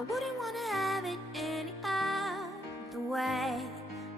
I wouldn't wanna have it any other way.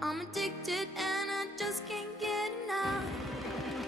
I'm addicted and I just can't get enough.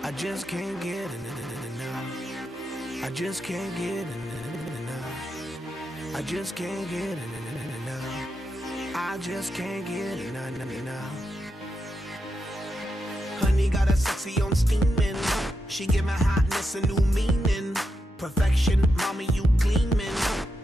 I just can't get enough. I just can't get enough. I just can't get enough. I just can't get enough. Honey got a sexy on steaming. She give my hotness a new meaning. Perfection, mommy, you.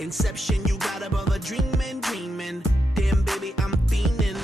Inception, you got a brother dreaming, dreaming. Damn, baby, I'm fiending.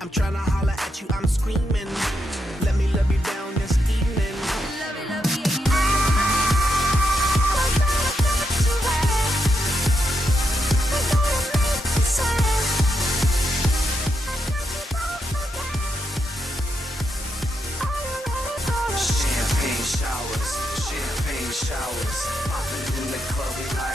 I'm trying to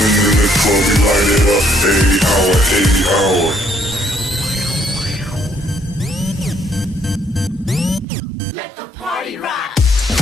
in the club, we light it up. 80 hour, 80 hour.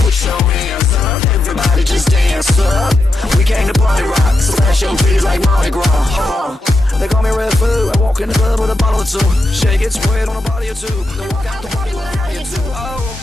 Put your hands up, everybody just dance up. We came to party rock, slash your feet like they call me. I walk in the club with a bottle or two. Shake it, spread on a body or two. Then walk out the party with a body or two. Oh,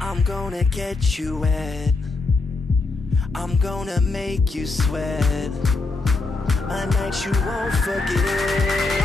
I'm gonna get you wet. I'm gonna make you sweat. A night you won't forget.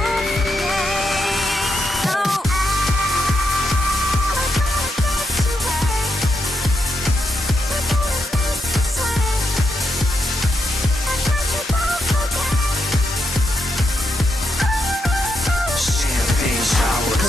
Champagne showers,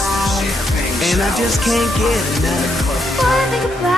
And I just can't get enough.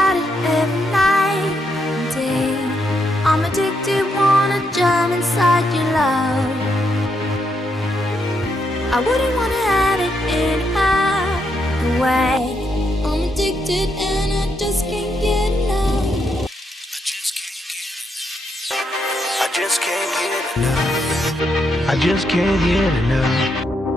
I just can't get enough.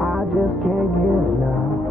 I just can't get enough.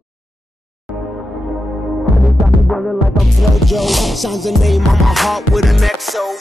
Me running like I'm Flo-Jo. Signs a name on my heart with an XO.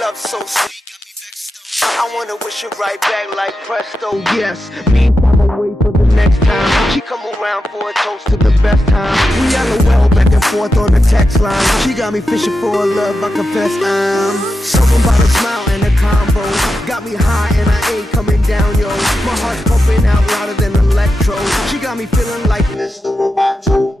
Love so sweet, got me vexed. though. I wanna wish it right back like presto. Yes, meantime I wait for the next time. She come around for a toast to the best time. We LOL and forth on the text line. She got me fishing for love, I confess I'm something about a smile and a combo. Got me high and I ain't coming down, yo. My heart's pumping out louder than electro. She got me feeling like Mr. Roboto.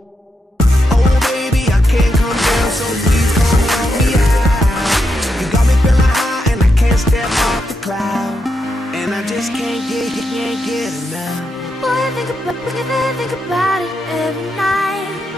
Oh baby, I can't come down, so please come help me out. You got me feeling high and I can't step off the cloud. And I just can't get, can't get enough. Boy, I think about, I think about it every night.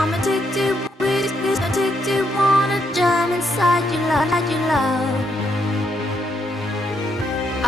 I'm addicted, we just addicted, wanna jump inside your love, inside your love.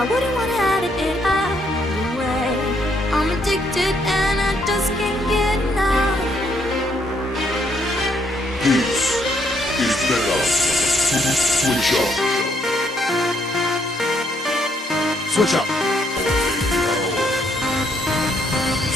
I wouldn't wanna have it any other way. I'm addicted and I just can't get enough. This is Mega Switch Up. Switch up.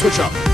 Switch up.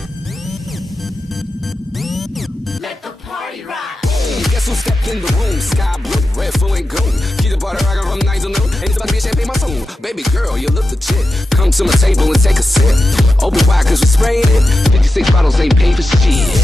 In the room? Sky blue, red, full and gold. Keep the butter rockin' from nine to noon. And it's about to be a champagne monsoon. Baby girl, you look legit. Come to my table and take a sip. Open wide cause we spraying it. 56 bottles ain't paid for shit.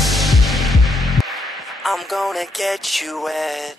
I'm gonna get you wet.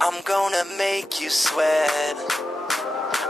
I'm gonna make you sweat.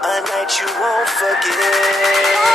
A night you won't forget.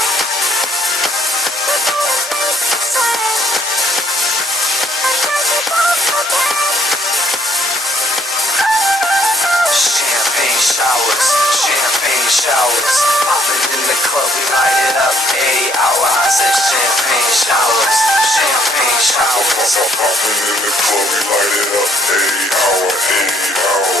Champagne showers, champagne showers. Popping in the club, we light it up. 80 hour, I said champagne showers, champagne showers. Popping in the club, we light it up. 80 hour, 80 hour.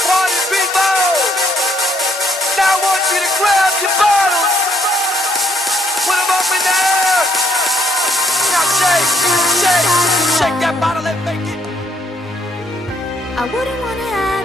Party people! Now I want you to grab your bottles. Put them up in the air. Now shake, shake, shake that bottle and make it. I wouldn't wanna have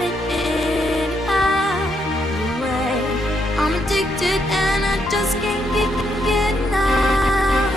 addicted and I just can't get, get enough.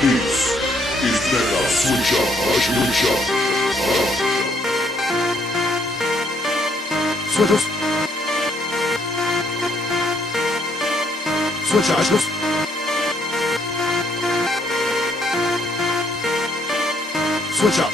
This is Switch Up, Hush Switch Up. Switch Switch Switch up.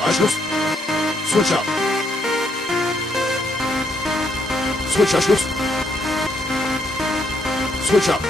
Anschluss. Switch up. Switch Anschluss. Switch up.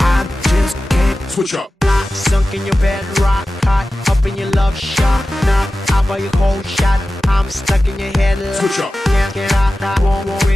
I just can't Switch up. lie. Sunk in your bed, rock hot, up in your love shot. Knock out by your cold shot. I'm stuck in your head. Switch up. Can't get out, I won't quit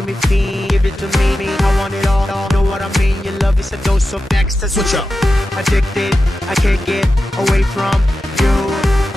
making me feel. Give it to me, me. I want it all, all. Know what I mean? Your love is a dose of ecstasy. Switch up. Addicted, I can't get away from you.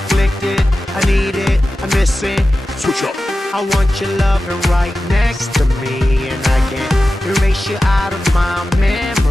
Afflicted, I need it, I miss it. Switch up. I want your loving right next to me, and I can't erase you out of my memory.